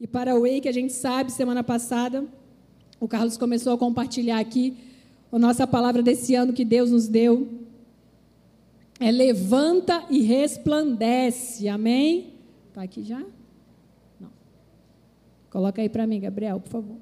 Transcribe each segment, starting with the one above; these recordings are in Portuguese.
E para o Way, que a gente sabe, semana passada, o Carlos começou a compartilhar aqui a nossa palavra desse ano que Deus nos deu. É levanta e resplandece. Amém? Está aqui já? Não. Coloca aí para mim, Gabriel, por favor.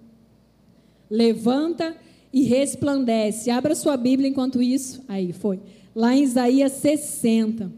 Levanta e resplandece. Abra sua Bíblia enquanto isso. Aí, foi. Lá em Isaías 60.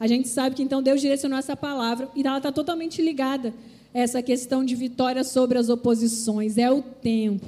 A gente sabe que então Deus direcionou essa palavra e ela está totalmente ligada essa questão de vitória sobre as oposições. É o tempo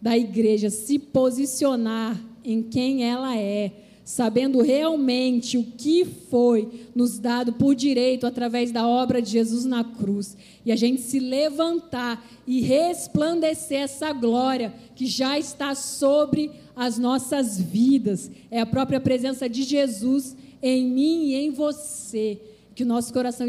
da igreja se posicionar em quem ela é, sabendo realmente o que foi nos dado por direito através da obra de Jesus na cruz, e a gente se levantar e resplandecer essa glória que já está sobre as nossas vidas. É a própria presença de Jesus em mim e em você. Que o nosso coração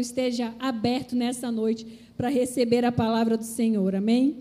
esteja aberto nessa noite para receber a palavra do Senhor. Amém?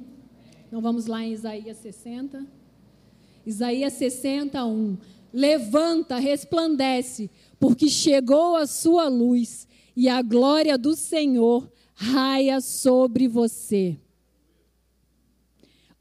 Então vamos lá em Isaías 60. Isaías 61. Levanta, resplandece, porque chegou a sua luz e a glória do Senhor raia sobre você.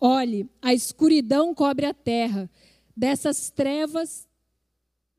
Olhe, a escuridão cobre a terra, dessas trevas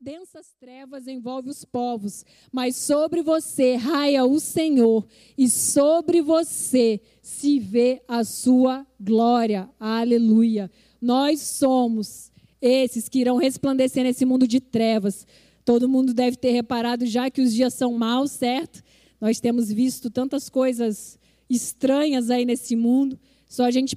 densas trevas envolve os povos, mas sobre você raia o Senhor e sobre você se vê a sua glória. Aleluia. Nós somos esses que irão resplandecer nesse mundo de trevas. Todo mundo deve ter reparado já que os dias são maus, certo? Nós temos visto tantas coisas estranhas aí nesse mundo. Só a gente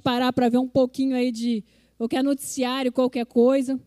parar para ver um pouquinho aí de qualquer noticiário, qualquer coisa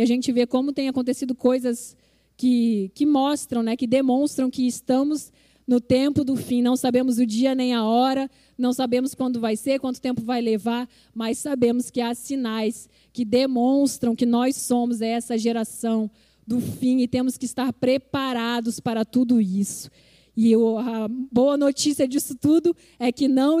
e a gente vê como tem acontecido coisas que, que mostram, né, que demonstram que estamos no tempo do fim. Não sabemos o dia nem a hora, não sabemos quando vai ser, quanto tempo vai levar, mas sabemos que há sinais que demonstram que nós somos essa geração do fim e temos que estar preparados para tudo isso. E a boa notícia disso tudo é que não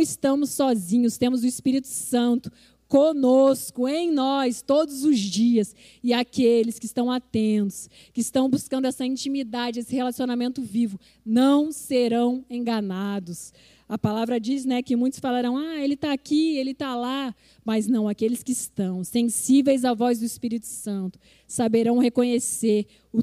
estamos sozinhos, temos o Espírito Santo, conosco, em nós, todos os dias. E aqueles que estão atentos, que estão buscando essa intimidade, esse relacionamento vivo, não serão enganados. A palavra diz né, que muitos falarão: ah, ele está aqui, ele está lá. Mas não, aqueles que estão sensíveis à voz do Espírito Santo saberão reconhecer o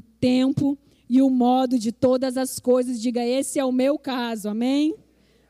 tempo e o modo de todas as coisas. Diga: esse é o meu caso. Amém?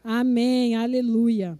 Amém. Aleluia.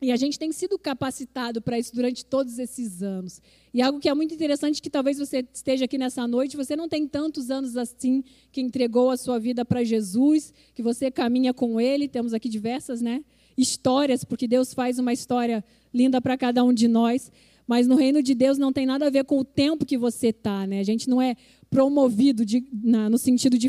E a gente tem sido capacitado para isso durante todos esses anos. E algo que é muito interessante que talvez você esteja aqui nessa noite, você não tem tantos anos assim que entregou a sua vida para Jesus, que você caminha com ele, temos aqui diversas, né, histórias, porque Deus faz uma história linda para cada um de nós, mas no reino de Deus não tem nada a ver com o tempo que você está, né? A gente não é promovido de, na, no sentido de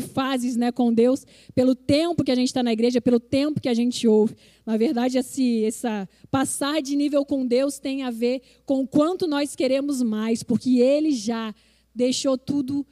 fases né, com Deus, pelo tempo que a gente está na igreja, pelo tempo que a gente ouve. Na verdade, esse, essa passar de nível com Deus tem a ver com o quanto nós queremos mais, porque Ele já deixou tudo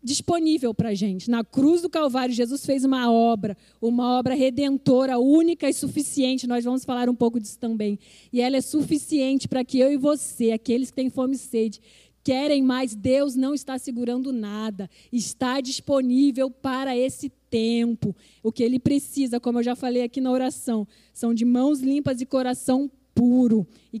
disponível para a gente. Na cruz do Calvário, Jesus fez uma obra, uma obra redentora, única e suficiente. Nós vamos falar um pouco disso também. E ela é suficiente para que eu e você, aqueles que têm fome e sede, querem mais, Deus não está segurando nada. Está disponível para esse tempo. O que ele precisa, como eu já falei aqui na oração, são de mãos limpas e coração puro e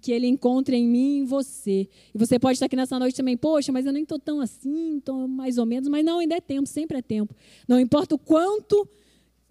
que ele encontre em mim e em você. E você pode estar aqui nessa noite também, poxa, mas eu nem estou tão assim, estou mais ou menos, mas não, ainda é tempo, sempre é tempo. Não importa o quanto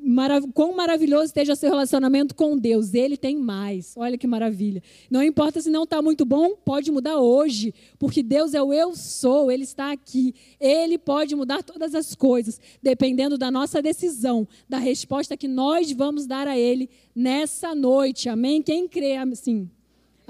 Marav quão maravilhoso esteja seu relacionamento com Deus, Ele tem mais. Olha que maravilha. Não importa se não está muito bom, pode mudar hoje, porque Deus é o eu sou, Ele está aqui. Ele pode mudar todas as coisas, dependendo da nossa decisão, da resposta que nós vamos dar a Ele nessa noite. Amém? Quem crê assim?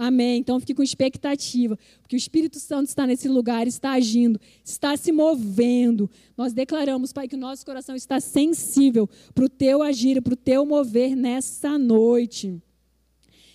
Amém. Então fique com expectativa, porque o Espírito Santo está nesse lugar, está agindo, está se movendo. Nós declaramos, Pai, que o nosso coração está sensível para o teu agir, para o teu mover nessa noite.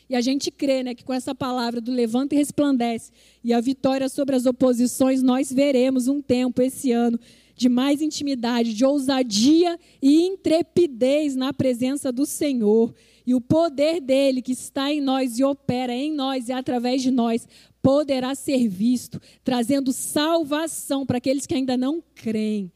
E a gente crê né, que com essa palavra do levanta e resplandece e a vitória sobre as oposições, nós veremos um tempo esse ano de mais intimidade, de ousadia e intrepidez na presença do Senhor. E o poder dele que está em nós e opera em nós e através de nós poderá ser visto, trazendo salvação para aqueles que ainda não creem.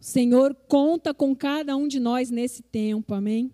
O Senhor conta com cada um de nós nesse tempo, amém?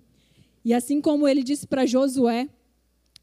E assim como ele disse para Josué,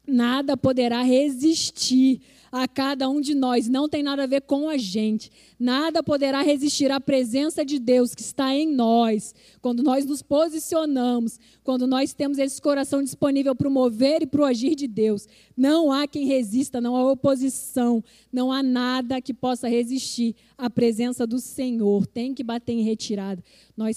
nada poderá resistir a cada um de nós, não tem nada a ver com a gente. Nada poderá resistir à presença de Deus que está em nós, quando nós nos posicionamos, quando nós temos esse coração disponível para o mover e para o agir de Deus. Não há quem resista, não há oposição, não há nada que possa resistir à presença do Senhor. Tem que bater em retirada. Nós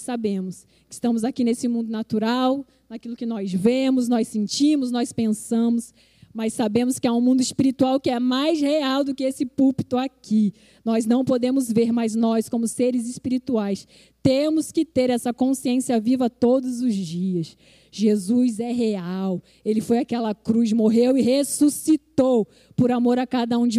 sabemos que estamos aqui nesse mundo natural, naquilo que nós vemos, nós sentimos, nós pensamos mas sabemos que há um mundo espiritual que é mais real do que esse púlpito aqui. Nós não podemos ver, mas nós, como seres espirituais, temos que ter essa consciência viva todos os dias. Jesus é real. Ele foi aquela cruz, morreu e ressuscitou por amor a cada um de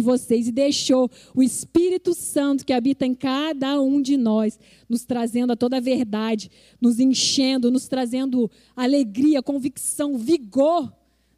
vocês e deixou o Espírito Santo que habita em cada um de nós, nos trazendo a toda a verdade, nos enchendo, nos trazendo alegria, convicção, vigor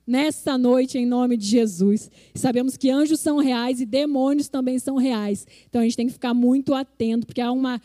nessa noite em nome de Jesus. Sabemos que anjos são reais e demônios também são reais. Então a gente tem que ficar muito atento, porque há uma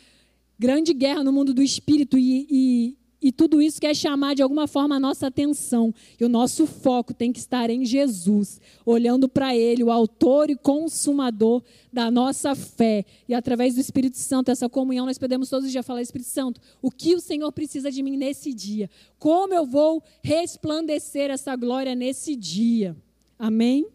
grande guerra no mundo do espírito e, e e tudo isso quer chamar de alguma forma a nossa atenção. E o nosso foco tem que estar em Jesus, olhando para Ele, o autor e consumador da nossa fé. E através do Espírito Santo, essa comunhão, nós podemos todos os dias falar: Espírito Santo, o que o Senhor precisa de mim nesse dia? Como eu vou resplandecer essa glória nesse dia? Amém?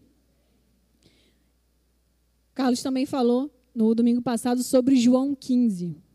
Carlos também falou no domingo passado sobre João 15.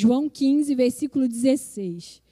João 15, versículo 16.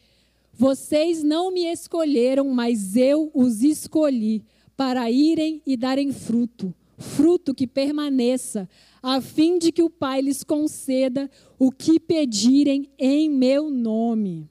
Vocês não me escolheram, mas eu os escolhi para irem e darem fruto, fruto que permaneça, a fim de que o Pai lhes conceda o que pedirem em meu nome.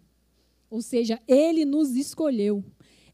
Ou seja, ele nos escolheu.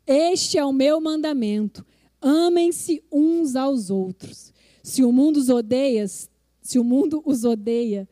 Este é o meu mandamento: amem-se uns aos outros. Se o mundo os odeia, se o mundo os odeia,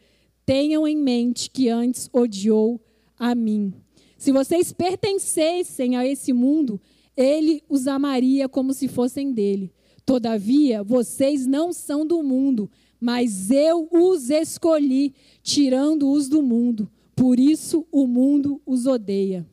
tenham em mente que antes odiou a mim. Se vocês pertencessem a esse mundo, ele os amaria como se fossem dele. Todavia, vocês não são do mundo, mas eu os escolhi, tirando-os do mundo. Por isso o mundo os odeia.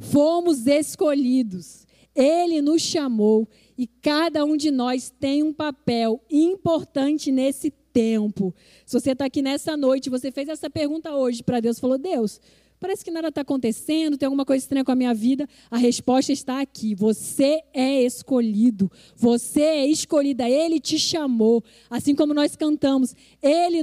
Fomos escolhidos. Ele nos chamou e cada um de nós tem um papel importante nesse tempo. Se você está aqui nessa noite, você fez essa pergunta hoje para Deus, falou: Deus, parece que nada está acontecendo, tem alguma coisa estranha com a minha vida. A resposta está aqui. Você é escolhido. Você é escolhida. Ele te chamou. Assim como nós cantamos, Ele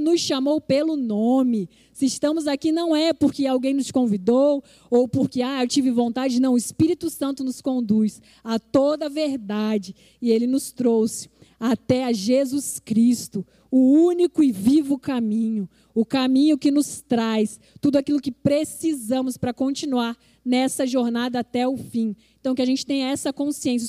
nos chamou pelo nome. Se estamos aqui, não é porque alguém nos convidou ou porque ah, eu tive vontade. Não, o Espírito Santo nos conduz a toda a verdade. E Ele nos trouxe até a Jesus Cristo, o único e vivo caminho, o caminho que nos traz tudo aquilo que precisamos para continuar nessa jornada até o fim. Então, que a gente tenha essa consciência, o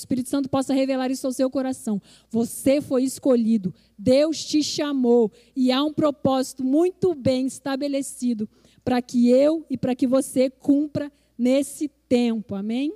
Espírito Santo possa revelar isso ao seu coração. Você foi escolhido, Deus te chamou e há um propósito muito bem estabelecido para que eu e para que você cumpra nesse tempo. Amém?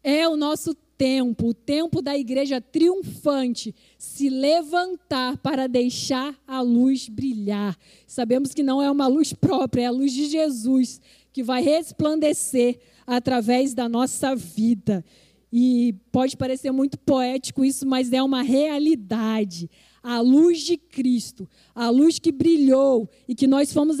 É o nosso tempo, o tempo da igreja triunfante, se levantar para deixar a luz brilhar. Sabemos que não é uma luz própria, é a luz de Jesus que vai resplandecer através da nossa vida. E pode parecer muito poético isso, mas é uma realidade. A luz de Cristo, a luz que brilhou e que nós fomos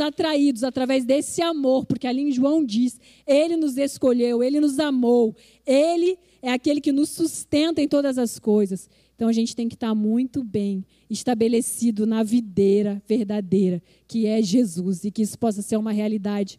atraídos através desse amor, porque ali em João diz: Ele nos escolheu, Ele nos amou, Ele é aquele que nos sustenta em todas as coisas. Então a gente tem que estar muito bem estabelecido na videira verdadeira, que é Jesus, e que isso possa ser uma realidade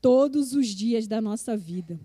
todos os dias da nossa vida.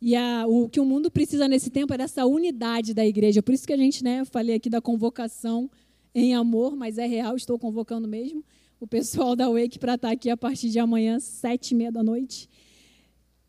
E a, o que o mundo precisa nesse tempo é dessa unidade da igreja. Por isso que a gente, né, falei aqui da convocação em amor, mas é real, estou convocando mesmo o pessoal da Wake para estar aqui a partir de amanhã, sete e meia da noite.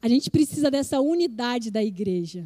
A gente precisa dessa unidade da igreja.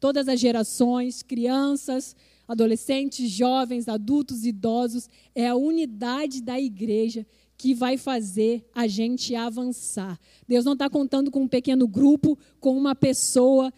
Todas as gerações, crianças, adolescentes, jovens, adultos, idosos, é a unidade da igreja que vai fazer a gente avançar. Deus não está contando com um pequeno grupo, com uma pessoa,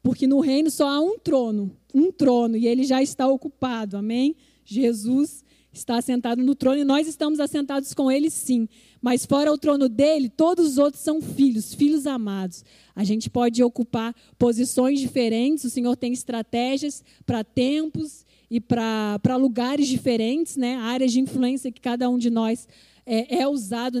porque no reino só há um trono, um trono, e ele já está ocupado, amém? Jesus está assentado no trono e nós estamos assentados com ele, sim. Mas fora o trono dele, todos os outros são filhos, filhos amados. A gente pode ocupar posições diferentes, o Senhor tem estratégias para tempos e para lugares diferentes, né? áreas de influência que cada um de nós é, é usado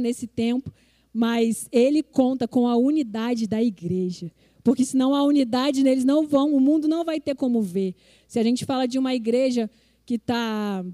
nesse tempo, mas ele conta com a unidade da igreja. Porque senão a unidade neles não vão, o mundo não vai ter como ver. Se a gente fala de uma igreja que está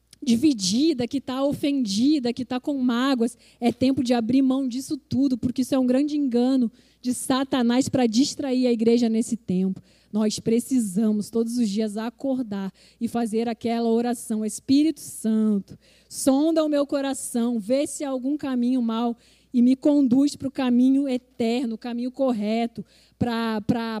dividida, que está ofendida, que está com mágoas, é tempo de abrir mão disso tudo, porque isso é um grande engano de Satanás para distrair a igreja nesse tempo. Nós precisamos todos os dias acordar e fazer aquela oração. Espírito Santo, sonda o meu coração, vê se há algum caminho mal e me conduz para o caminho eterno, o caminho correto, para a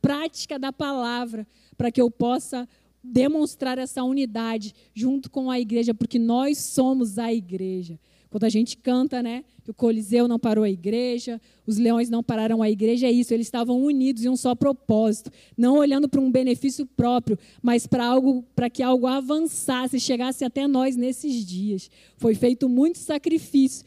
prática da palavra, para que eu possa demonstrar essa unidade junto com a igreja, porque nós somos a igreja. Quando a gente canta, né, que o Coliseu não parou a igreja, os leões não pararam a igreja, é isso, eles estavam unidos em um só propósito, não olhando para um benefício próprio, mas para algo, para que algo avançasse, chegasse até nós nesses dias. Foi feito muito sacrifício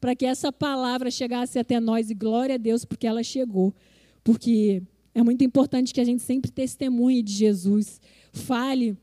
para que essa palavra chegasse até nós e glória a Deus porque ela chegou. Porque é muito importante que a gente sempre testemunhe de Jesus, fale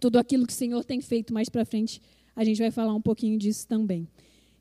tudo aquilo que o Senhor tem feito. Mais para frente a gente vai falar um pouquinho disso também.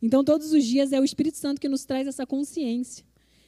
Então, todos os dias é o Espírito Santo que nos traz essa consciência.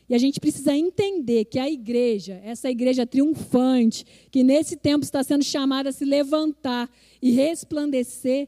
E a gente precisa entender que a igreja, essa igreja triunfante, que nesse tempo está sendo chamada a se levantar e resplandecer,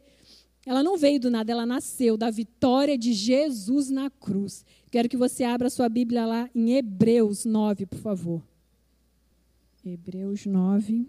ela não veio do nada, ela nasceu da vitória de Jesus na cruz. Quero que você abra sua Bíblia lá em Hebreus 9, por favor. Hebreus 9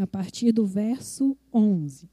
a partir do verso 11.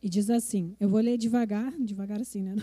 E diz assim: eu vou ler devagar, devagar assim, né?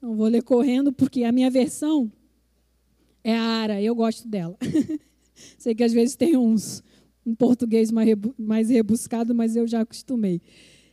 Não, não vou ler correndo, porque a minha versão é a Ara, eu gosto dela. Sei que às vezes tem uns um português mais, rebuscado, mas eu já acostumei.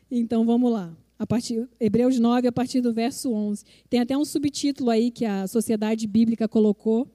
Então vamos lá. A partir, Hebreus 9, a partir do verso 11. Tem até um subtítulo aí que a Sociedade Bíblica colocou,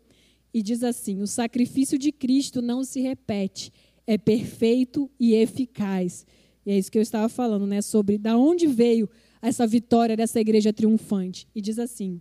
e diz assim: O sacrifício de Cristo não se repete, é perfeito e eficaz. E é isso que eu estava falando, né, sobre da onde veio essa vitória dessa igreja triunfante. E diz assim: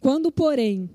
Quando, porém,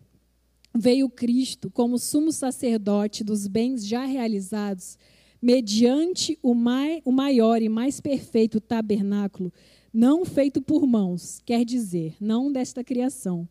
veio Cristo como sumo sacerdote dos bens já realizados, mediante o, mai, o maior e mais perfeito tabernáculo, não feito por mãos, quer dizer, não desta criação,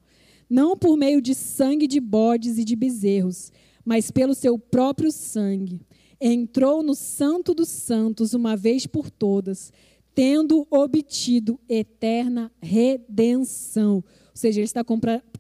não por meio de sangue de bodes e de bezerros, mas pelo seu próprio sangue entrou no Santo dos Santos uma vez por todas, tendo obtido eterna redenção. Ou seja, ele está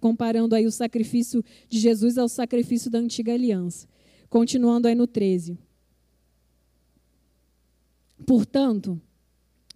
comparando aí o sacrifício de Jesus ao sacrifício da antiga aliança. Continuando aí no 13. Portanto,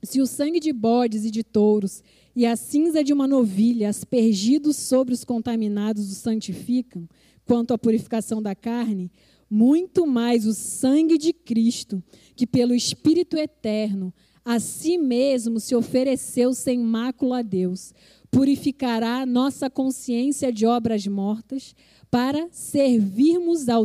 se o sangue de bodes e de touros e a cinza de uma novilha aspergidos sobre os contaminados os santificam, quanto à purificação da carne, muito mais o sangue de Cristo, que pelo Espírito eterno a si mesmo se ofereceu sem mácula a Deus, purificará nossa consciência de obras mortas para servirmos ao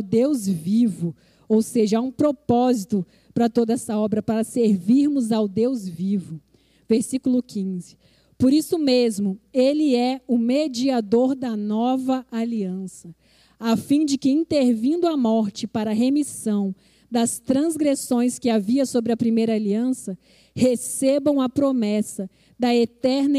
Deus vivo. Ou seja, há um propósito para toda essa obra, para servirmos ao Deus vivo. Versículo 15. Por isso mesmo, ele é o mediador da nova aliança a fim de que, intervindo a morte para a remissão das transgressões que havia sobre a primeira aliança, recebam a promessa da eterna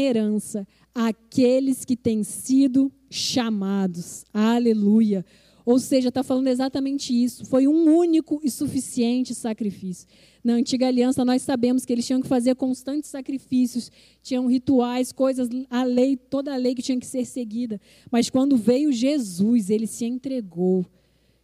herança aqueles que têm sido chamados. Aleluia. Ou seja, está falando exatamente isso. Foi um único e suficiente sacrifício. Na antiga aliança, nós sabemos que eles tinham que fazer constantes sacrifícios, tinham rituais, coisas, a lei, toda a lei que tinha que ser seguida. Mas quando veio Jesus, ele se entregou.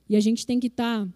E a gente tem que estar tá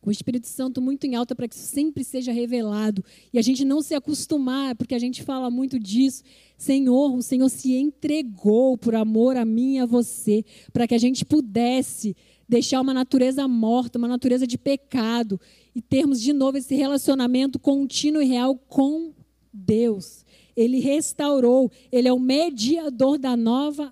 com o Espírito Santo muito em alta para que isso sempre seja revelado. E a gente não se acostumar, porque a gente fala muito disso. Senhor, o Senhor se entregou por amor a mim e a você, para que a gente pudesse deixar uma natureza morta, uma natureza de pecado, e termos de novo esse relacionamento contínuo e real com Deus. Ele restaurou, ele é o mediador da nova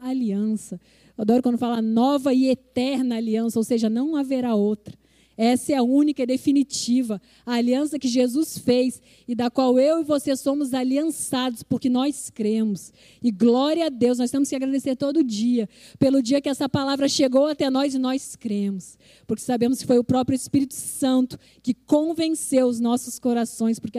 aliança. Eu adoro quando fala nova e eterna aliança, ou seja, não haverá outra. Essa é a única e definitiva, a aliança que Jesus fez e da qual eu e você somos aliançados, porque nós cremos. E glória a Deus, nós temos que agradecer todo dia pelo dia que essa palavra chegou até nós e nós cremos, porque sabemos que foi o próprio Espírito Santo que convenceu os nossos corações, porque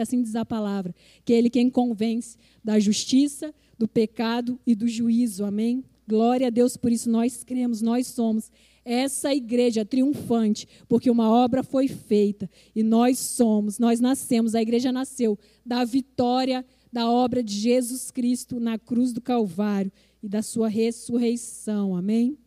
assim diz a palavra, que é Ele quem convence da justiça, do pecado e do juízo. Amém? Glória a Deus, por isso nós cremos, nós somos essa igreja triunfante, porque uma obra foi feita e nós somos, nós nascemos, a igreja nasceu da vitória da obra de Jesus Cristo na cruz do Calvário e da sua ressurreição. Amém?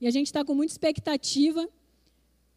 E a gente está com muita expectativa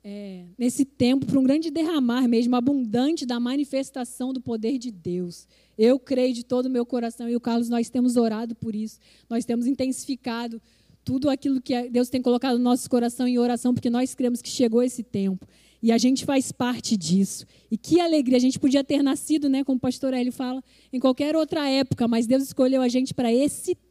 é, nesse tempo para um grande derramar mesmo, abundante da manifestação do poder de Deus. Eu creio de todo o meu coração, e o Carlos, nós temos orado por isso, nós temos intensificado tudo aquilo que Deus tem colocado no nosso coração em oração, porque nós cremos que chegou esse tempo. E a gente faz parte disso. E que alegria! A gente podia ter nascido, né, como o pastor Hélio fala, em qualquer outra época, mas Deus escolheu a gente para esse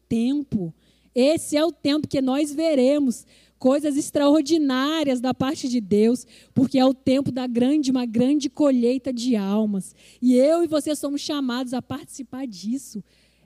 tempo. Esse é o tempo que nós veremos coisas extraordinárias da parte de Deus, porque é o tempo da grande, uma grande colheita de almas. E eu e você somos chamados a participar disso.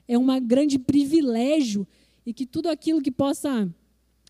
É um grande privilégio e que tudo aquilo que possa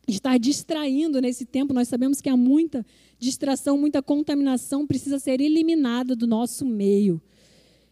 estar distraindo nesse tempo, nós sabemos que há muita distração, muita contaminação precisa ser eliminada do nosso meio.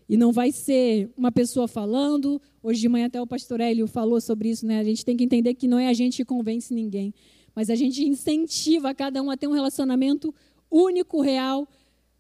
E não vai ser uma pessoa falando. Hoje de manhã até o pastor Hélio falou sobre isso, né? A gente tem que entender que não é a gente que convence ninguém, mas a gente incentiva cada um a ter um relacionamento único, real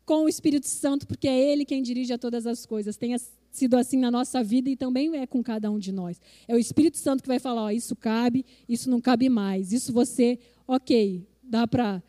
com o Espírito Santo, porque é ele quem dirige a todas as coisas. Tenha sido assim na nossa vida e também é com cada um de nós. É o Espírito Santo que vai falar: ó, isso cabe, isso não cabe mais. Isso você, ok, dá para.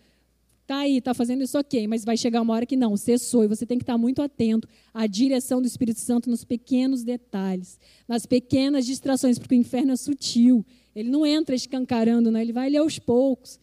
Tá aí, tá fazendo isso ok, mas vai chegar uma hora que não, cessou. E você tem que estar muito atento à direção do Espírito Santo nos pequenos detalhes, nas pequenas distrações, porque o inferno é sutil. Ele não entra escancarando, não, ele vai ali aos poucos.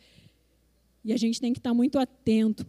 E a gente tem que estar muito atento,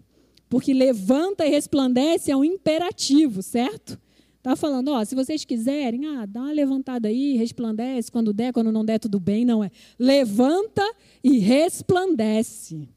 porque levanta e resplandece é um imperativo, certo? Está falando, ó, se vocês quiserem, ah, dá uma levantada aí, resplandece, quando der, quando não der, tudo bem, não é. Levanta e resplandece.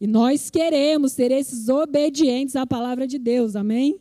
E nós queremos ser esses obedientes à palavra de Deus, amém?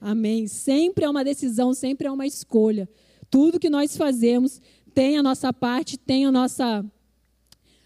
Amém. Sempre é uma decisão, sempre é uma escolha. Tudo que nós fazemos tem a nossa parte, tem a nossa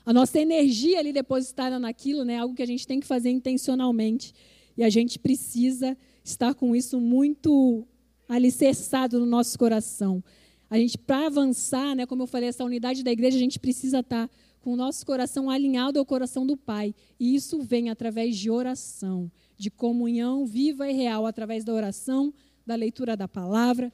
a nossa energia ali depositada naquilo, né? Algo que a gente tem que fazer intencionalmente. E a gente precisa estar com isso muito alicerçado no nosso coração. A gente, para avançar, né, como eu falei, essa unidade da igreja, a gente precisa estar tá com o nosso coração alinhado ao coração do Pai. E isso vem através de oração, de comunhão viva e real, através da oração, da leitura da palavra,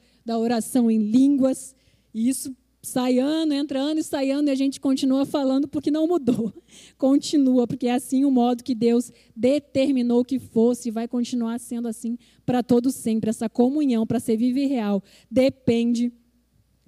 da oração em línguas. E isso sai ano, entra ano e sai e a gente continua falando porque não mudou. Continua, porque é assim o modo que Deus determinou que fosse e vai continuar sendo assim para todo sempre. Essa comunhão, para ser viva e real, depende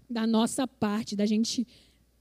da nossa parte, da gente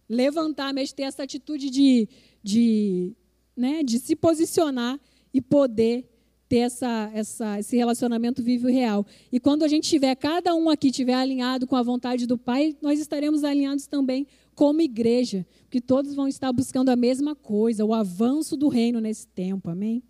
levantar, mas ter essa atitude de, de, né, de se posicionar e poder ter essa, essa, esse relacionamento vivo e real. E quando a gente tiver, cada um aqui tiver alinhado com a vontade do Pai, nós estaremos alinhados também como igreja, que todos vão estar buscando a mesma coisa, o avanço do reino nesse tempo, amém?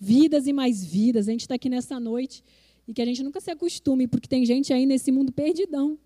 Vidas e mais vidas. A gente está aqui nessa noite e que a gente nunca se acostume, porque tem gente aí nesse mundo perdidão.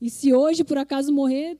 E se hoje, por acaso, morrer,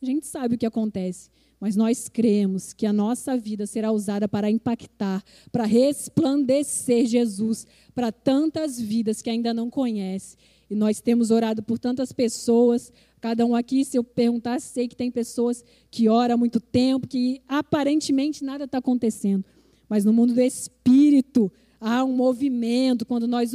a gente sabe o que acontece mas nós cremos que a nossa vida será usada para impactar, para resplandecer Jesus para tantas vidas que ainda não conhecem. E nós temos orado por tantas pessoas, cada um aqui, se eu perguntar, sei que tem pessoas que oram há muito tempo, que aparentemente nada está acontecendo. Mas no mundo do Espírito há um movimento quando nós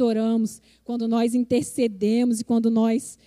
oramos, quando nós intercedemos e quando nós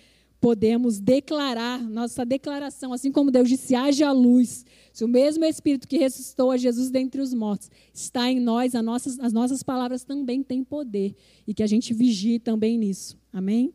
podemos declarar, nossa declaração, assim como Deus disse: haja luz. Se o mesmo Espírito que ressuscitou a Jesus dentre os mortos está em nós, as nossas, as nossas palavras também têm poder. E que a gente vigie também nisso. Amém?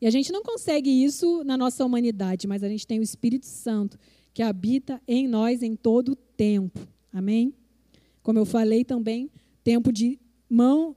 E a gente não consegue isso na nossa humanidade, mas a gente tem o Espírito Santo que habita em nós em todo o tempo. Amém? Como eu falei também, tempo de mão,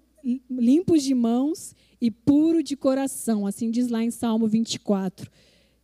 limpos de mãos e puro de coração, assim diz lá em Salmo 24.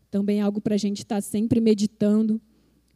Também algo para a gente estar tá sempre meditando,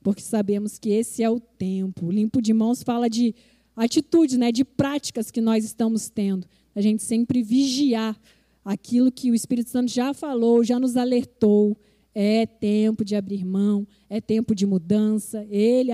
porque sabemos que esse é o tempo. Limpo de mãos fala de atitudes, né, de práticas que nós estamos tendo. A gente sempre vigiar aquilo que o Espírito Santo já falou, já nos alertou. É tempo de abrir mão, é tempo de mudança. Ele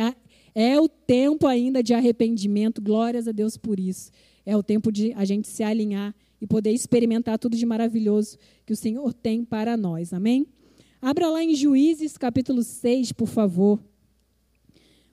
é o tempo ainda de arrependimento. Glórias a Deus por isso. É o tempo de a gente se alinhar e poder experimentar tudo de maravilhoso que o Senhor tem para nós. Amém? Abra lá em Juízes, capítulo 6, por favor.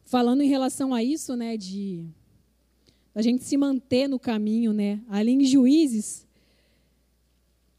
Falando em relação a isso, né, de a gente se manter no caminho, né? Ali em Juízes,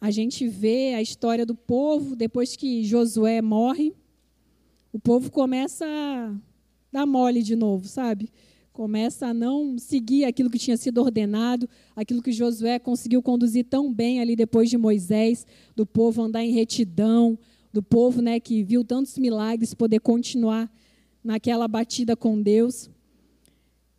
a gente vê a história do povo, depois que Josué morre, o povo começa a dar mole de novo, sabe? Começa a não seguir aquilo que tinha sido ordenado, aquilo que Josué conseguiu conduzir tão bem ali depois de Moisés, do povo andar em retidão, do povo né, que viu tantos milagres poder continuar naquela batida com Deus.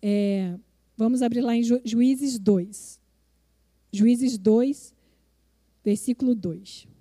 É, vamos abrir lá em Ju, Juízes 2. Juízes 2, versículo 2.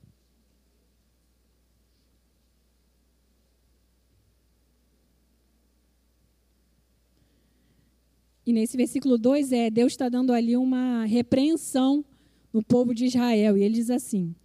E nesse versículo 2 é Deus está dando ali uma repreensão no povo de Israel. E ele diz assim: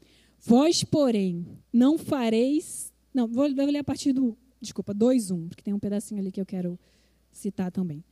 Vós, porém, não fareis. Não, vou, vou ler a partir do. Desculpa, 2.1, porque tem um pedacinho ali que eu quero citar também.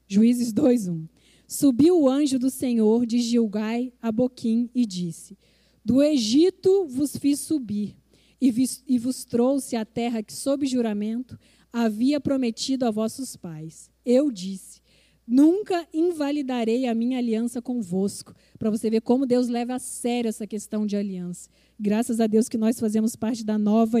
Juízes 2.1. Subiu o anjo do Senhor de Gilgai a Boquim e disse: Do Egito vos fiz subir e, e vos trouxe a terra que, sob juramento, havia prometido a vossos pais. Eu disse: Nunca invalidarei a minha aliança convosco. Para você ver como Deus leva a sério essa questão de aliança. Graças a Deus que nós fazemos parte da nova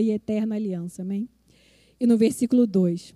e eterna aliança. Amém? E no versículo 2.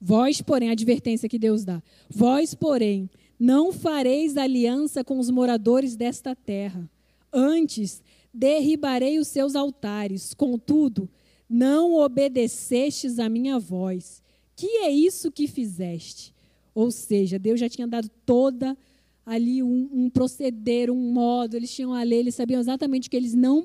Vós, porém, a advertência que Deus dá. Vós, porém, não fareis aliança com os moradores desta terra. Antes, derribarei os seus altares. Contudo, não obedecestes a minha voz. Que é isso que fizeste? Ou seja, Deus já tinha dado toda ali um, um, proceder, um modo, eles tinham a lei, eles sabiam exatamente o que eles não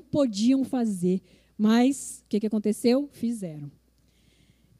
podiam fazer. Mas o que, que aconteceu? Fizeram.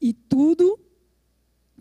E tudo,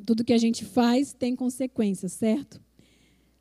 tudo que a gente faz tem consequências, certo?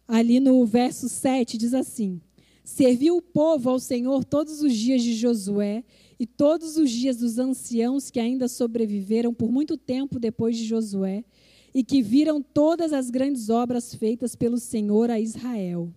Ali no verso 7 diz assim: Serviu o povo ao Senhor todos os dias de Josué e todos os dias dos anciãos que ainda sobreviveram por muito tempo depois de Josué e que viram todas as grandes obras feitas pelo Senhor a Israel.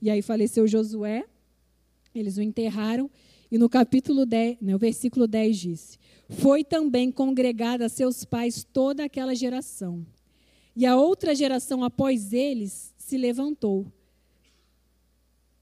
E aí faleceu Josué, eles o enterraram, e no capítulo 10, no versículo 10 disse: Foi também congregada a seus pais toda aquela geração. E a outra geração após eles se levantou.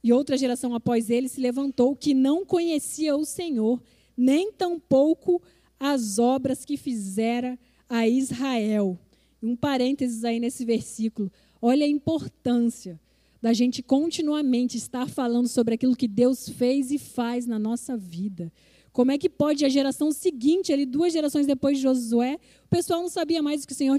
E outra geração após eles se levantou que não conhecia o Senhor, nem tampouco as obras que fizera a Israel. Um parênteses aí nesse versículo. Olha a importância da gente continuamente estar falando sobre aquilo que Deus fez e faz na nossa vida. Como é que pode a geração seguinte, ali duas gerações depois de Josué, o pessoal não sabia mais o que o Senhor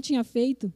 tinha feito? O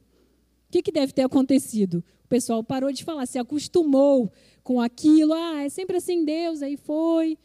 que, que deve ter acontecido? O pessoal parou de falar, se acostumou com aquilo, ah, é sempre assim Deus, aí foi,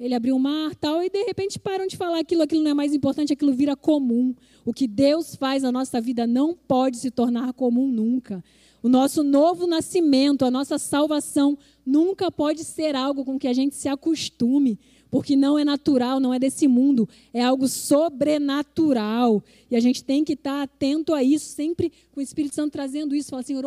ele abriu o mar, tal, e de repente param de falar aquilo, aquilo não é mais importante, aquilo vira comum. O que Deus faz na nossa vida não pode se tornar comum nunca. O nosso novo nascimento, a nossa salvação, nunca pode ser algo com que a gente se acostume, porque não é natural, não é desse mundo, é algo sobrenatural. E a gente tem que estar atento a isso, sempre com o Espírito Santo trazendo isso. Falar, Senhor,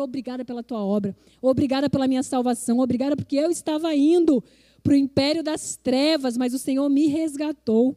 obrigada pela tua obra, obrigada pela minha salvação, obrigada porque eu estava indo para o império das trevas, mas o Senhor me resgatou.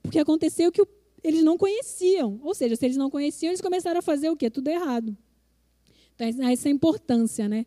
Porque aconteceu que eles não conheciam. Ou seja, se eles não conheciam, eles começaram a fazer o quê? Tudo errado. Então, essa é a importância, né?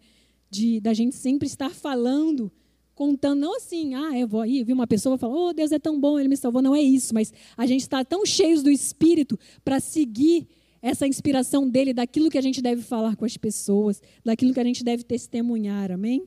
De, da gente sempre estar falando, contando, não assim, ah, eu vou aí, vi uma pessoa falar, oh, Deus é tão bom, Ele me salvou. Não é isso, mas a gente está tão cheios do Espírito para seguir essa inspiração dele, daquilo que a gente deve falar com as pessoas, daquilo que a gente deve testemunhar, amém?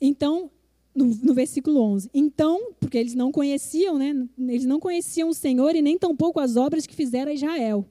Então, no, no, versículo 11. Então, porque eles não conheciam, né? Eles não conheciam o Senhor e nem tampouco as obras que fizeram a Israel.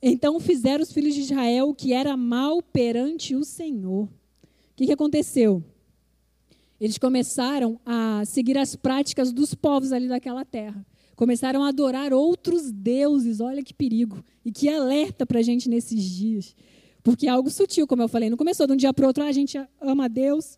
Então fizeram os filhos de Israel o que era mal perante o Senhor. O que, que aconteceu? Eles começaram a seguir as práticas dos povos ali daquela terra. Começaram a adorar outros deuses. Olha que perigo. E que alerta para a gente nesses dias. Porque é algo sutil, como eu falei. Não começou de um dia para o outro, ah, a gente ama Deus.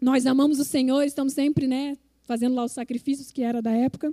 Nós amamos o Senhor, estamos sempre né, fazendo lá os sacrifícios que era da época.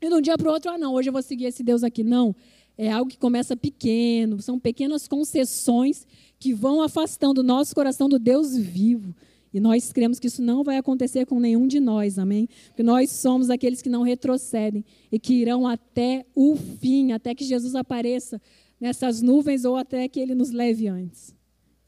E de um dia para o outro, ah, não, hoje eu vou seguir esse Deus aqui. Não. É algo que começa pequeno, são pequenas concessões que vão afastando o nosso coração do Deus vivo. E nós cremos que isso não vai acontecer com nenhum de nós, amém? Porque nós somos aqueles que não retrocedem e que irão até o fim, até que Jesus apareça nessas nuvens ou até que ele nos leve antes.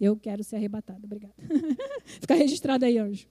Eu quero ser arrebatado, obrigada. Fica registrado aí, anjo.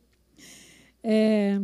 É,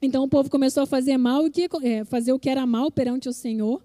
então o povo começou a fazer mal, é, fazer o que era mal perante o Senhor.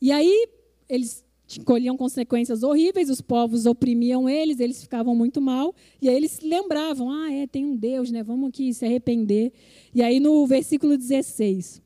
E aí eles colhiam consequências horríveis, os povos oprimiam eles, eles ficavam muito mal, e aí eles lembravam, ah, é, tem um Deus, né? Vamos aqui se arrepender. E aí no versículo 16,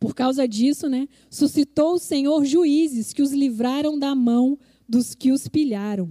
por causa disso, né, suscitou o Senhor juízes que os livraram da mão dos que os pilharam.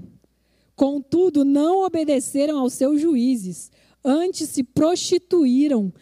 Contudo, não obedeceram aos seus juízes, antes se prostituíram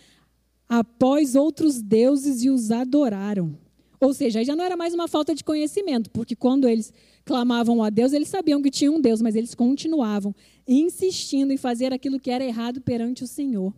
após outros deuses e os adoraram. Ou seja, aí já não era mais uma falta de conhecimento, porque quando eles clamavam a Deus, eles sabiam que tinha um Deus, mas eles continuavam insistindo em fazer aquilo que era errado perante o Senhor.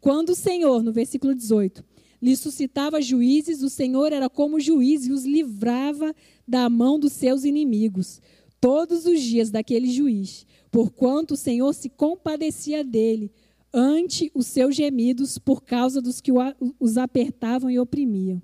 Quando o Senhor, no versículo 18, lhe suscitava juízes, o Senhor era como juiz e os livrava da mão dos seus inimigos, todos os dias daquele juiz, porquanto o Senhor se compadecia dele, ante os seus gemidos por causa dos que os apertavam e oprimiam.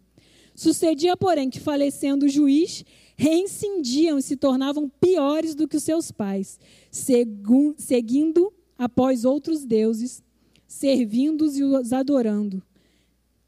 Sucedia, porém, que falecendo o juiz, reincindiam e se tornavam piores do que os seus pais, seguindo após outros deuses, servindo-os e os adorando.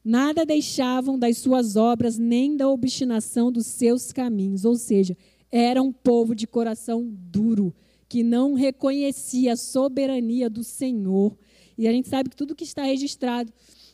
Nada deixavam das suas obras, nem da obstinação dos seus caminhos. Ou seja, era um povo de coração duro, que não reconhecia a soberania do Senhor. E a gente sabe que tudo que está registrado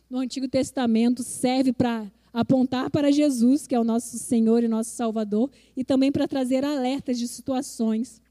no Antigo Testamento serve para apontar para Jesus, que é o nosso Senhor e nosso Salvador, e também para trazer alertas de situações.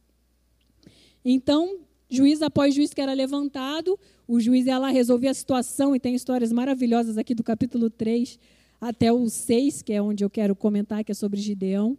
Então, juiz após juiz que era levantado, o juiz ia lá resolver a situação, e tem histórias maravilhosas aqui do capítulo 3 até o 6, que é onde eu quero comentar, que é sobre Gideão.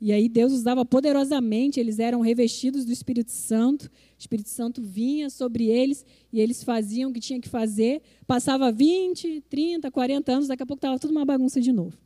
E aí Deus usava poderosamente, eles eram revestidos do Espírito Santo, o Espírito Santo vinha sobre eles e eles faziam o que tinha que fazer. Passava 20, 30, 40 anos, daqui a pouco estava tudo uma bagunça de novo.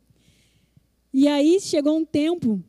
E aí chegou um tempo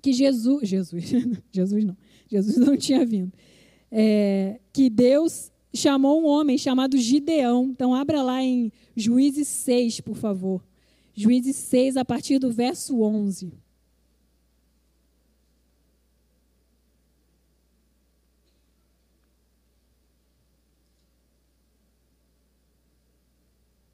que Jesus, Jesus, Jesus não, Jesus não tinha vindo, é, que Deus chamou um homem chamado Gideão. Então abra lá em Juízes 6, por favor. Juízes 6, a partir do verso 11.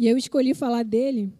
E eu escolhi falar dele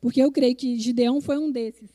porque eu creio que Gideão foi um desses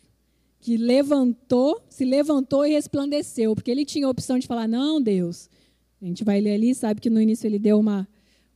que levantou, se levantou e resplandeceu, porque ele tinha a opção de falar: "Não, Deus". A gente vai ler ali, sabe que no início ele deu uma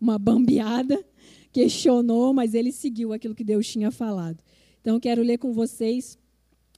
uma bambeada, questionou, mas ele seguiu aquilo que Deus tinha falado. Então, quero ler com vocês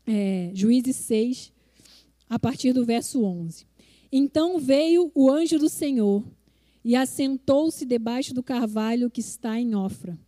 é, Juízes 6, a partir do verso 11. Então veio o anjo do Senhor e assentou-se debaixo do carvalho que está em Ofra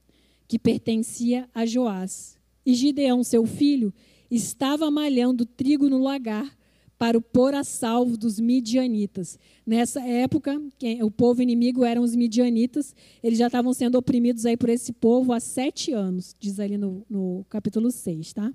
que pertencia a Joás. E Gideão, seu filho, estava malhando trigo no lagar para o pôr a salvo dos midianitas. Nessa época, quem, o povo inimigo eram os midianitas, eles já estavam sendo oprimidos aí por esse povo há sete anos, diz ali no, no capítulo 6, tá?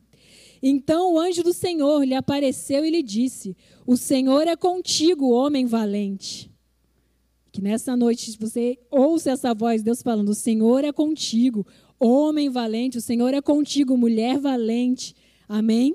Então o anjo do Senhor lhe apareceu e lhe disse: O Senhor é contigo, homem valente. Que nessa noite você ouça essa voz de Deus falando: O Senhor é contigo, Homem valente, o Senhor é contigo, mulher valente. Amém?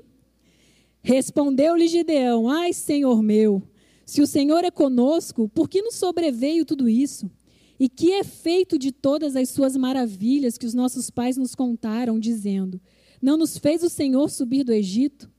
Respondeu-lhe Gideão: Ai, Senhor meu, se o Senhor é conosco, por que nos sobreveio tudo isso? E que é feito de todas as suas maravilhas que os nossos pais nos contaram, dizendo: Não nos fez o Senhor subir do Egito?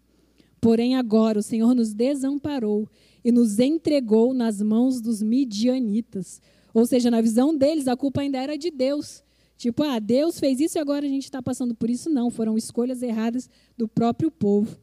Porém, agora o Senhor nos desamparou e nos entregou nas mãos dos midianitas. Ou seja, na visão deles, a culpa ainda era de Deus. Tipo, ah, Deus fez isso e agora a gente está passando por isso. Não, foram escolhas erradas do próprio povo.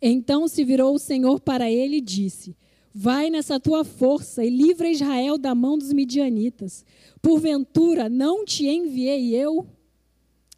Então se virou o Senhor para ele e disse: Vai nessa tua força e livra Israel da mão dos midianitas. Porventura não te enviei eu?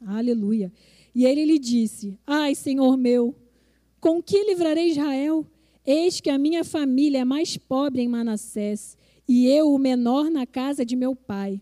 Aleluia. E ele lhe disse: Ai, Senhor meu, com que livrarei Israel? Eis que a minha família é mais pobre em Manassés, e eu o menor na casa de meu pai.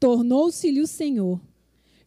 Tornou-se-lhe o Senhor: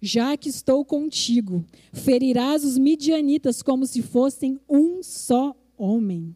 Já que estou contigo, ferirás os midianitas como se fossem um só homem.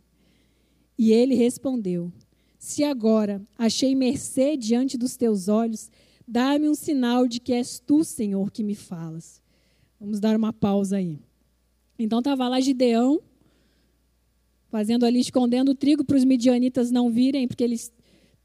E ele respondeu: Se agora achei mercê diante dos teus olhos, dá-me um sinal de que és tu, Senhor, que me falas. Vamos dar uma pausa aí. Então estava lá Gideão, fazendo ali, escondendo o trigo para os midianitas não virem, porque eles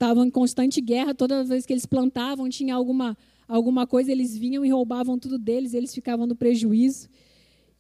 estavam em constante guerra. Toda vez que eles plantavam, tinha alguma, alguma coisa, eles vinham e roubavam tudo deles, eles ficavam no prejuízo.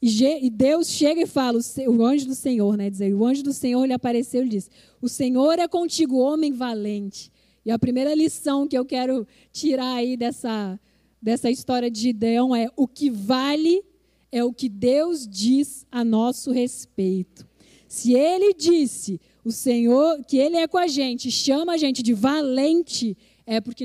E Deus chega e fala, o anjo do Senhor, né? Dizer, o anjo do Senhor lhe apareceu e disse: O Senhor é contigo, homem valente. E a primeira lição que eu quero tirar aí dessa, dessa história de Gideão é: o que vale é o que Deus diz a nosso respeito. Se ele disse, o Senhor, que ele é com a gente, chama a gente de valente, é porque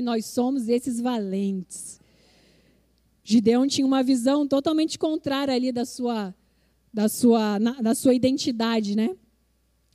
nós somos esses valentes. Gideão tinha uma visão totalmente contrária ali da sua, da sua, na, da sua identidade, né?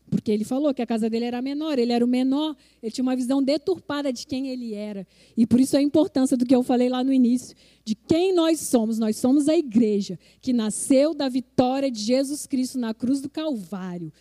Porque ele falou que a casa dele era menor, ele era o menor, ele tinha uma visão deturpada de quem ele era. E por isso a importância do que eu falei lá no início, de quem nós somos. Nós somos a igreja que nasceu da vitória de Jesus Cristo na cruz do Calvário.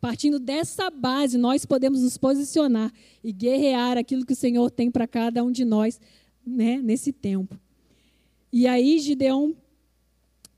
Partindo dessa base, nós podemos nos posicionar e guerrear aquilo que o Senhor tem para cada um de nós né, nesse tempo. E aí Gideão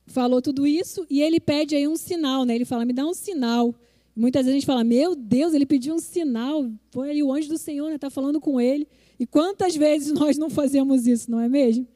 falou tudo isso e ele pede aí um sinal, né? Ele fala: "Me dá um sinal". Muitas vezes a gente fala: "Meu Deus, ele pediu um sinal". Foi aí o anjo do Senhor, né, tá falando com ele. E quantas vezes nós não fazemos isso, não é mesmo?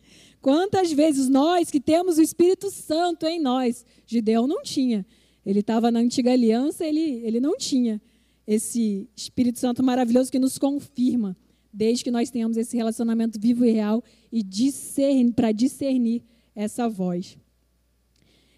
Quantas vezes nós que temos o Espírito Santo em nós, Gideão não tinha. Ele estava na antiga aliança, ele, ele não tinha esse Espírito Santo maravilhoso que nos confirma desde que nós tenhamos esse relacionamento vivo e real e discernir, para discernir essa voz.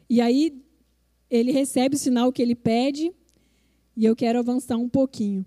E aí ele recebe o sinal que ele pede e eu quero avançar um pouquinho.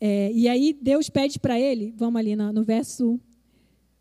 É, e aí Deus pede para ele, vamos ali no, no verso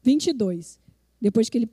22, depois que ele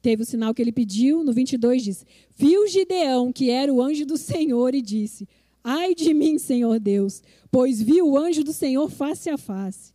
teve o sinal que ele pediu, no 22 diz: Viu Gideão, que era o anjo do Senhor, e disse: Ai de mim, Senhor Deus, pois vi o anjo do Senhor face a face.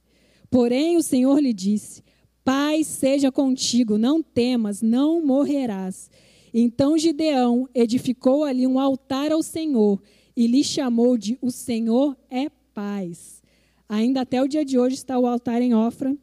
Porém, o Senhor lhe disse: Paz seja contigo, não temas, não morrerás. Então Gideão edificou ali um altar ao Senhor e lhe chamou de O Senhor é Paz. Ainda até o dia de hoje está o altar em Ofra,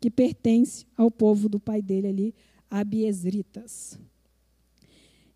que pertence ao povo do pai dele ali, Abiesritas.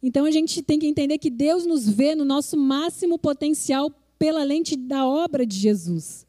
Então a gente tem que entender que Deus nos vê no nosso máximo potencial pela lente da obra de Jesus.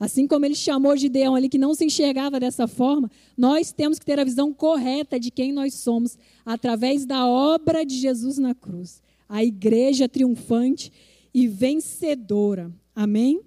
Assim como ele chamou Gideão ali, que não se enxergava dessa forma, nós temos que ter a visão correta de quem nós somos, através da obra de Jesus na cruz. A igreja triunfante e vencedora. Amém?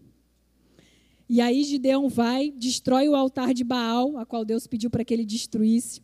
E aí Gideão vai, destrói o altar de Baal, a qual Deus pediu para que ele destruísse.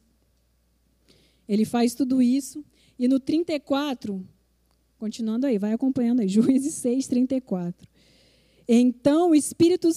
Ele faz tudo isso. E no 34, continuando aí, vai acompanhando aí, Juízes 6, 34. Então o Espírito,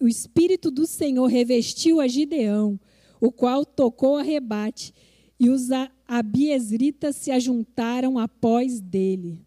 o Espírito do Senhor revestiu a Gideão, o qual tocou a rebate, e os abiesritas se ajuntaram após dele.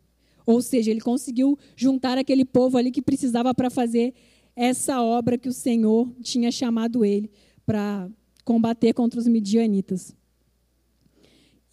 Ou seja, ele conseguiu juntar aquele povo ali que precisava para fazer essa obra que o Senhor tinha chamado ele para combater contra os midianitas.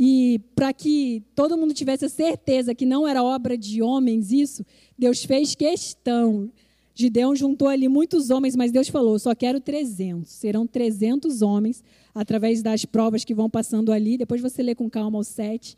E para que todo mundo tivesse a certeza que não era obra de homens isso, Deus fez questão Gideão juntou ali muitos homens, mas Deus falou: só quero 300. Serão 300 homens, através das provas que vão passando ali. Depois você lê com calma o 7.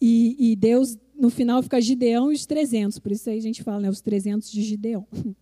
E, e, Deus, no final, fica Gideão e os 300. Por isso aí a gente fala, né, os 300 de Gideão.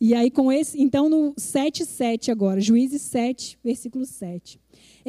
E aí, com esse. Então, no 7, 7 agora, Juízes 7, versículo 7.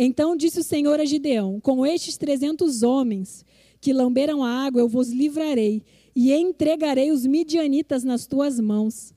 Então disse o Senhor a Gideão: Com estes 300 homens que lamberam a água, eu vos livrarei e entregarei os midianitas nas tuas mãos,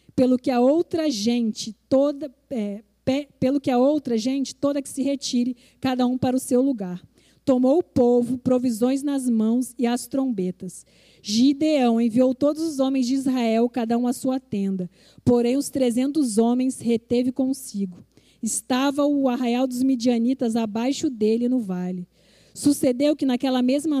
pelo que a outra gente toda, é, pe, pelo que a outra gente toda que se retire, cada um para o seu lugar. Tomou o povo provisões nas mãos e as trombetas. Gideão enviou todos os homens de Israel, cada um à sua tenda. Porém, os trezentos homens reteve consigo. Estava o arraial dos midianitas abaixo dele no vale. Sucedeu que naquela mesma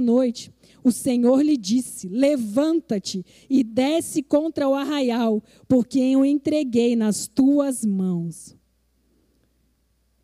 noite o Senhor lhe disse: Levanta-te e desce contra o arraial, porque eu entreguei nas tuas mãos.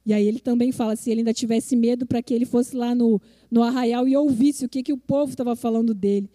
E aí ele também fala se ele ainda tivesse medo para que ele fosse lá no, no arraial e ouvisse o que, que o povo estava falando dele.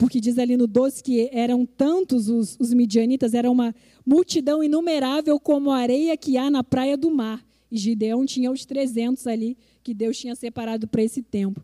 Porque diz ali no 12 que eram tantos os, os midianitas, era uma multidão inumerável como a areia que há na praia do mar. E Gideão tinha os 300 ali que Deus tinha separado para esse tempo.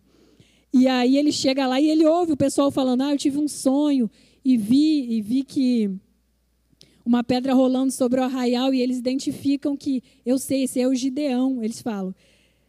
E aí ele chega lá e ele ouve o pessoal falando: "Ah, eu tive um sonho e vi e vi que uma pedra rolando sobre o arraial e eles identificam que eu sei, esse é o Gideão", eles falam.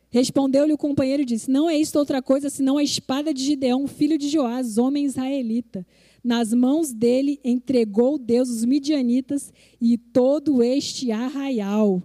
Respondeu-lhe o companheiro e disse: Não é isto outra coisa senão a espada de Gideão, filho de Joás, homem israelita. Nas mãos dele entregou Deus os midianitas e todo este arraial.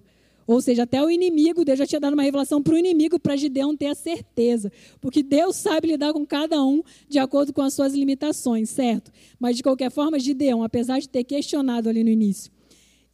Ou seja, até o inimigo, Deus já tinha dado uma revelação para o inimigo, para Gideão ter a certeza. Porque Deus sabe lidar com cada um de acordo com as suas limitações, certo? Mas, de qualquer forma, Gideão, apesar de ter questionado ali no início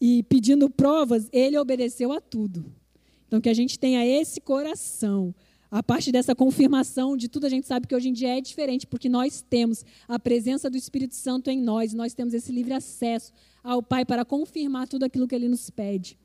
e pedindo provas, ele obedeceu a tudo. Então, que a gente tenha esse coração. A parte dessa confirmação de tudo, a gente sabe que hoje em dia é diferente, porque nós temos a presença do Espírito Santo em nós, nós temos esse livre acesso ao Pai para confirmar tudo aquilo que ele nos pede.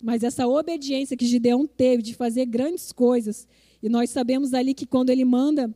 Mas essa obediência que Gideão teve de fazer grandes coisas, e nós sabemos ali que quando ele manda,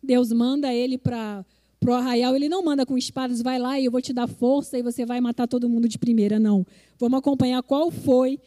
Deus manda ele para o arraial, ele não manda com espadas, vai lá e eu vou te dar força e você vai matar todo mundo de primeira, não. Vamos acompanhar qual foi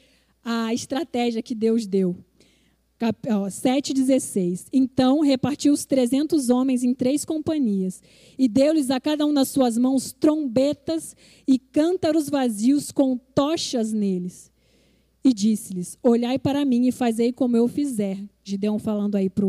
a estratégia que Deus deu. 7,16. Então repartiu os trezentos homens em três companhias, e deu-lhes a cada um nas suas mãos trombetas e cântaros vazios com tochas neles. E disse-lhes: Olhai para mim e fazei como eu fizer. Gideão falando aí para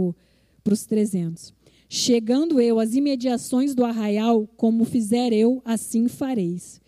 os trezentos. Chegando eu às imediações do arraial, como fizer eu, assim fareis.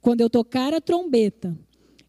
Quando eu tocar a trombeta,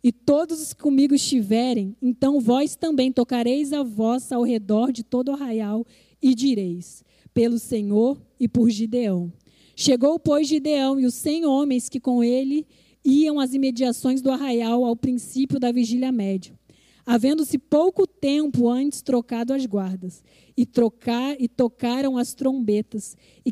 e todos os que comigo estiverem, então vós também tocareis a voz ao redor de todo o arraial e direis: pelo Senhor e por Gideão. Chegou, pois, Gideão e os cem homens que com ele iam às imediações do arraial ao princípio da vigília média, havendo-se pouco tempo antes trocado as guardas, e trocar e tocaram as trombetas e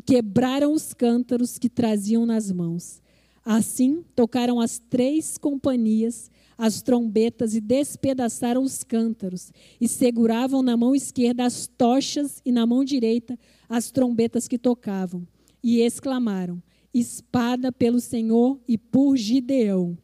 quebraram os cântaros que traziam nas mãos. Assim tocaram as três companhias as trombetas e despedaçaram os cântaros, e seguravam na mão esquerda as tochas e na mão direita as trombetas que tocavam. E exclamaram: Espada pelo Senhor e por Gideão.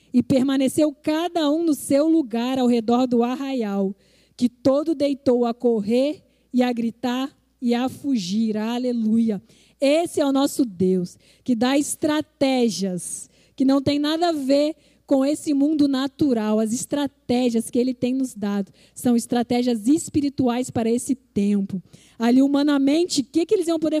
E permaneceu cada um no seu lugar ao redor do arraial, que todo deitou a correr e a gritar e a fugir. Aleluia. Esse é o nosso Deus, que dá estratégias que não tem nada a ver com esse mundo natural, as estratégias que ele tem nos dado são estratégias espirituais para esse tempo. Ali, humanamente, o que, que eles iam poder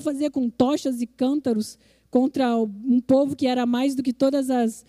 fazer com tochas e cântaros contra um povo que era mais do que todas as.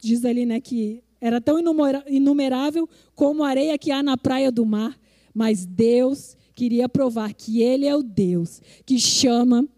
Diz ali, né, que era tão inumerável como a areia que há na praia do mar. Mas Deus queria provar que Ele é o Deus que chama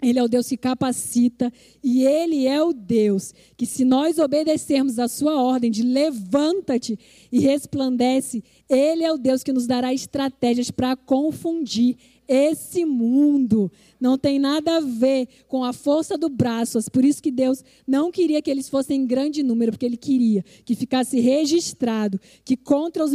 ele é o Deus que capacita e Ele é o Deus que, se nós obedecermos a Sua ordem de levanta-te e resplandece, Ele é o Deus que nos dará estratégias para confundir esse mundo. Não tem nada a ver com a força do braço. Por isso que Deus não queria que eles fossem em grande número, porque Ele queria que ficasse registrado que contra os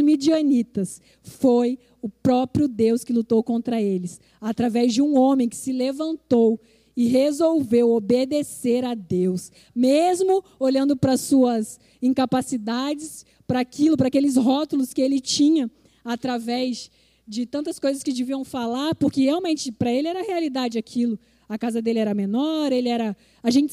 midianitas foi o próprio Deus que lutou contra eles, através de um homem que se levantou e resolveu obedecer a Deus, mesmo olhando para suas incapacidades, para aquilo, para aqueles rótulos que ele tinha através de tantas coisas que deviam falar, porque realmente para ele era realidade aquilo. A casa dele era menor, ele era. A gente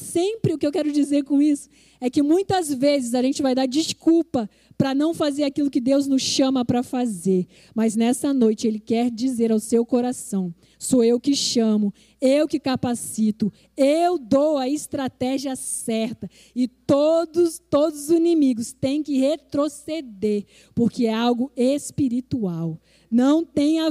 sempre, o que eu quero dizer com isso, é que muitas vezes a gente vai dar desculpa para não fazer aquilo que Deus nos chama para fazer. Mas nessa noite Ele quer dizer ao seu coração: sou eu que chamo, eu que capacito, eu dou a estratégia certa. E todos, todos os inimigos têm que retroceder, porque é algo espiritual. Não tem a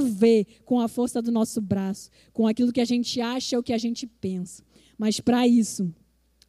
ver com a força do nosso braço, com aquilo que a gente acha ou que a gente pensa Mas para isso,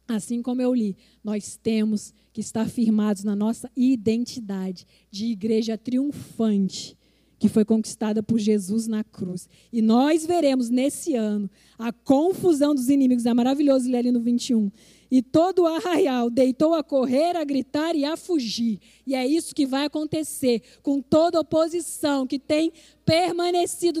assim como eu li, nós temos que estar firmados na nossa identidade de igreja triunfante que foi conquistada por Jesus na cruz. E nós veremos nesse ano a confusão dos inimigos. É maravilhoso ler ali no 21. E todo o arraial deitou a correr, a gritar e a fugir. E é isso que vai acontecer com toda oposição que tem permanecido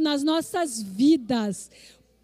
nas nossas vidas.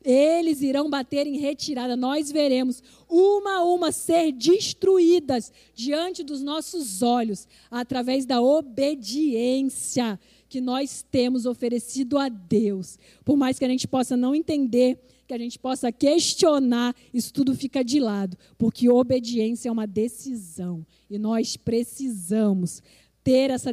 Eles irão bater em retirada. Nós veremos uma a uma ser destruídas diante dos nossos olhos, através da obediência que nós temos oferecido a Deus. Por mais que a gente possa não entender, que a gente possa questionar, isso tudo fica de lado, porque obediência é uma decisão e nós precisamos ter essa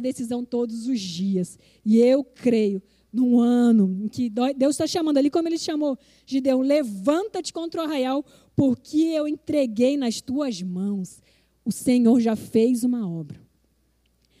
decisão todos os dias. E eu creio num ano em que Deus está chamando ali, como ele chamou Gideão, levanta-te contra o arraial, porque eu entreguei nas tuas mãos. O Senhor já fez uma obra.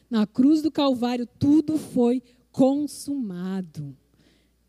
Na cruz do Calvário, tudo foi consumado.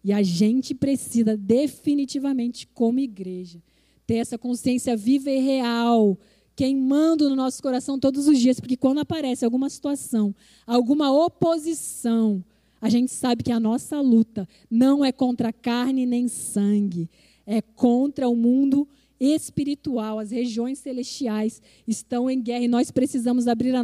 E a gente precisa definitivamente, como igreja, ter essa consciência viva e real, queimando no nosso coração todos os dias, porque quando aparece alguma situação, alguma oposição, a gente sabe que a nossa luta não é contra carne nem sangue, é contra o mundo espiritual, as regiões celestiais estão em guerra e nós precisamos abrir a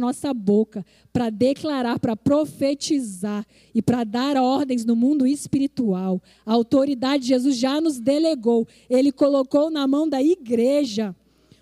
nossa boca para declarar, para profetizar e para dar ordens no mundo espiritual. A autoridade Jesus já nos delegou, ele colocou na mão da igreja.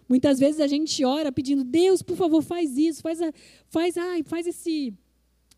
Muitas vezes a gente ora pedindo, Deus, por favor, faz isso, faz, a, faz, ai, faz esse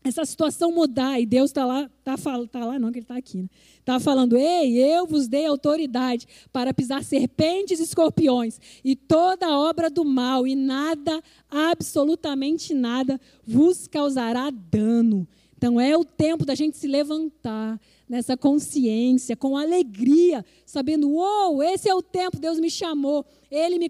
essa situação mudar e Deus está lá, está tá lá não, que Ele está aqui, né? Está falando, ei, eu vos dei autoridade para pisar serpentes e escorpiões e toda obra do mal e nada, absolutamente nada, vos causará dano. Então é o tempo da gente se levantar nessa consciência, com alegria, sabendo, uou, esse é o tempo, Deus me chamou, Ele me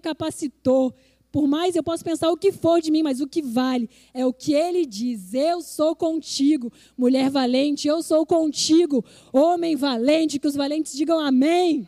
capacitou, por mais eu posso pensar o que for de mim, mas o que vale é o que ele diz. Eu sou contigo, mulher valente, eu sou contigo, homem valente, que os valentes digam amém.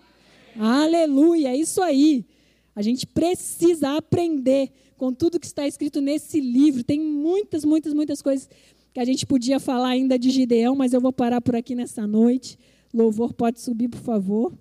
Aleluia, é isso aí. A gente precisa aprender com tudo que está escrito nesse livro. Tem muitas, muitas, muitas coisas que a gente podia falar ainda de Gideão, mas eu vou parar por aqui nessa noite. Louvor pode subir, por favor.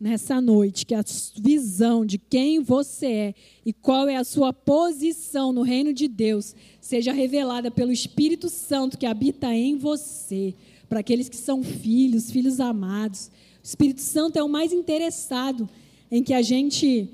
Nessa noite que a visão de quem você é e qual é a sua posição no reino de Deus seja revelada pelo Espírito Santo que habita em você, para aqueles que são filhos, filhos amados. O Espírito Santo é o mais interessado em que a gente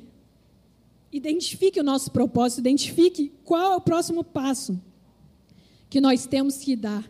identifique o nosso propósito, identifique qual é o próximo passo que nós temos que dar.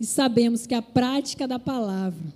E sabemos que a prática da palavra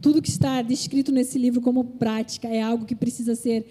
tudo que está descrito nesse livro como prática é algo que precisa ser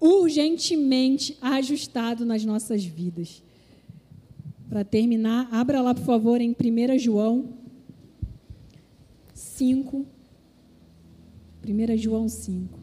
urgentemente ajustado nas nossas vidas. Para terminar, abra lá, por favor, em 1 João 5. 1 João 5.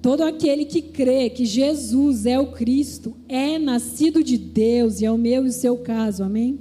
Todo aquele que crê que Jesus é o Cristo é nascido de Deus, e é o meu e o seu caso, amém?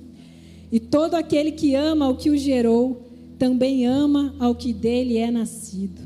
E todo aquele que ama o que o gerou também ama ao que dele é nascido.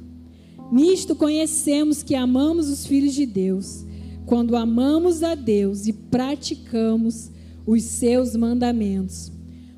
Nisto conhecemos que amamos os filhos de Deus, quando amamos a Deus e praticamos os seus mandamentos.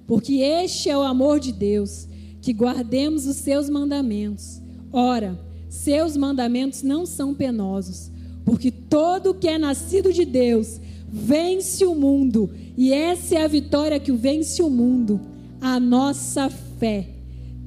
Porque este é o amor de Deus, que guardemos os seus mandamentos. Ora, seus mandamentos não são penosos, porque todo que é nascido de Deus vence o mundo, e essa é a vitória que vence o mundo, a nossa fé.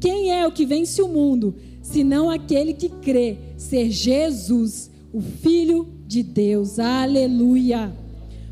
Quem é o que vence o mundo, senão aquele que crê ser Jesus, o Filho de Deus? Aleluia.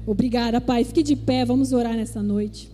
Obrigada, Pai. Fique de pé, vamos orar nessa noite.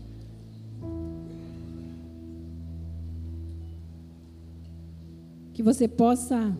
Que você possa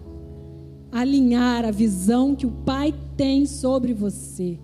alinhar a visão que o Pai tem sobre você.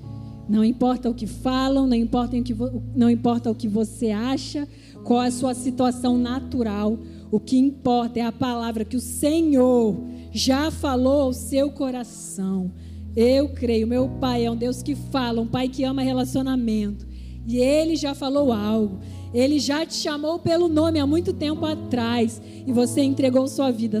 Não importa o que falam, não importa o que, não importa o que você acha, qual é a sua situação natural. O que importa é a palavra que o Senhor já falou ao seu coração. Eu creio, meu pai é um Deus que fala, um pai que ama relacionamento. E ele já falou algo. Ele já te chamou pelo nome há muito tempo atrás e você entregou sua vida,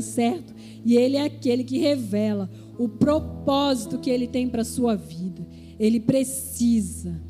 certo? E ele é aquele que revela o propósito que ele tem para sua vida. Ele precisa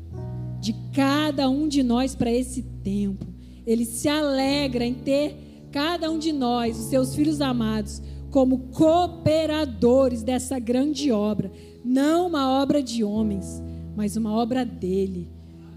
de cada um de nós para esse tempo. Ele se alegra em ter cada um de nós, os seus filhos amados, como cooperadores dessa grande obra, não uma obra de homens, mas uma obra dele.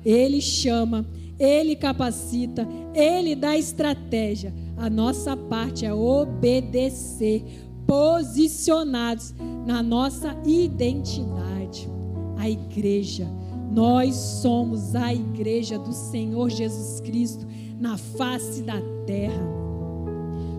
Ele chama ele capacita, Ele dá estratégia. A nossa parte é obedecer, posicionados na nossa identidade. A igreja, nós somos a igreja do Senhor Jesus Cristo na face da terra.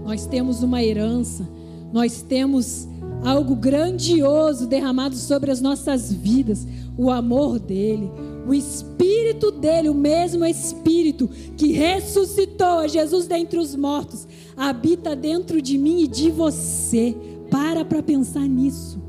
Nós temos uma herança, nós temos algo grandioso derramado sobre as nossas vidas, o amor dele o Espírito dele, o mesmo Espírito que ressuscitou a Jesus dentre os mortos, habita dentro de mim e de você. Para para pensar nisso.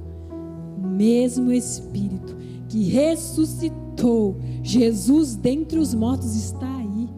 O mesmo Espírito que ressuscitou Jesus dentre os mortos está aí.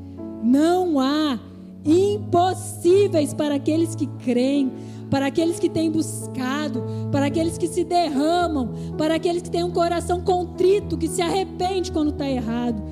Não há impossíveis para aqueles que creem para aqueles que têm buscado, para aqueles que se derramam, para aqueles que têm um coração contrito, que se arrepende quando está errado,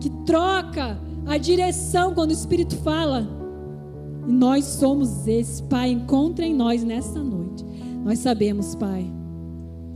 que troca a direção quando o Espírito fala. E nós somos esse, Pai, encontra em nós nessa noite. Nós sabemos, Pai,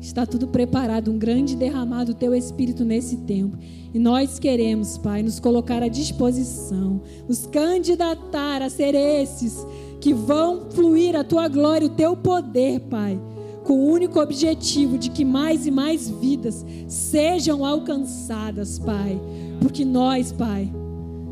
está tudo preparado, um grande derramado do Teu Espírito nesse tempo. E nós queremos, Pai, nos colocar à disposição, nos candidatar a ser esses que vão fluir a tua glória, o teu poder, Pai, com o único objetivo de que mais e mais vidas sejam alcançadas, Pai. Porque nós, Pai,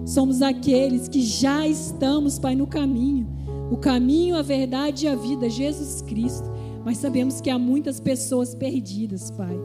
somos aqueles que já estamos, Pai, no caminho. O caminho, a verdade e a vida, Jesus Cristo. Mas sabemos que há muitas pessoas perdidas, Pai.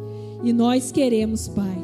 E nós queremos, Pai,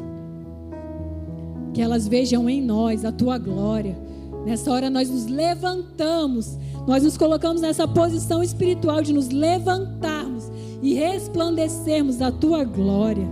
que elas vejam em nós a tua glória. Nessa hora nós nos levantamos nós nos colocamos nessa posição espiritual de nos levantarmos e resplandecermos a tua glória.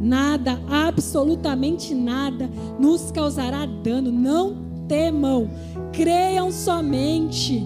Nada, absolutamente nada, nos causará dano. Não temam, creiam somente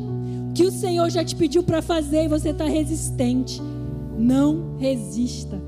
que o Senhor já te pediu para fazer e você está resistente. Não resista.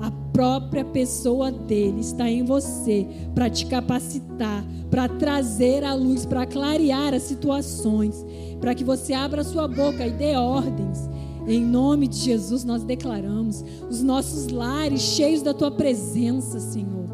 A própria pessoa dele está em você para te capacitar, para trazer a luz, para clarear as situações para que você abra sua boca e dê ordens. Em nome de Jesus, nós declaramos os nossos lares cheios da tua presença, Senhor.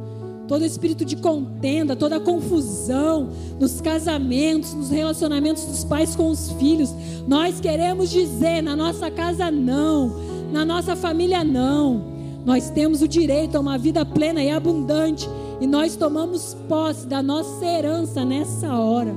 Todo espírito de contenda, toda confusão nos casamentos, nos relacionamentos dos pais com os filhos, nós queremos dizer: na nossa casa não, na nossa família não. Nós temos o direito a uma vida plena e abundante, e nós tomamos posse da nossa herança nessa hora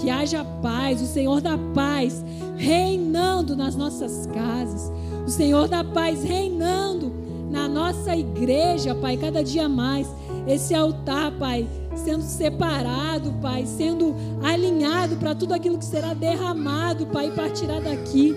que haja paz, o Senhor da paz reinando nas nossas casas, o Senhor da paz reinando na nossa igreja, Pai, cada dia mais. Esse altar, Pai, sendo separado, Pai, sendo alinhado para tudo aquilo que será derramado, Pai, e partirá daqui.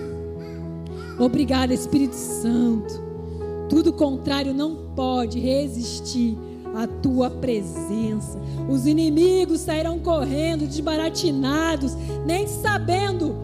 Obrigada, Espírito Santo. Tudo contrário não pode resistir a tua presença. Os inimigos sairão correndo, desbaratinados, nem sabendo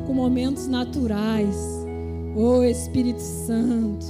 com momentos naturais. Oh Espírito Santo,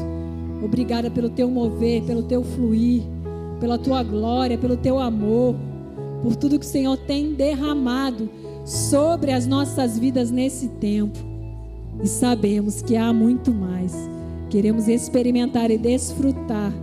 obrigada pelo teu mover, pelo teu fluir, pela tua glória, pelo teu amor, por tudo que o Senhor tem derramado sobre as nossas vidas nesse tempo. E sabemos que há muito mais. Queremos experimentar e desfrutar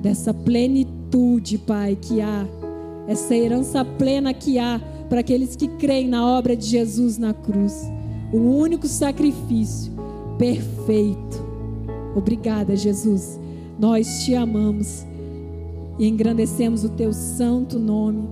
dessa plenitude Pai, que há, essa herança plena que há para aqueles que creem na obra de Jesus na cruz. O único sacrifício perfeito. Obrigada, Jesus. Nós te amamos e engrandecemos o teu santo nome.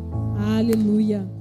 Aleluia.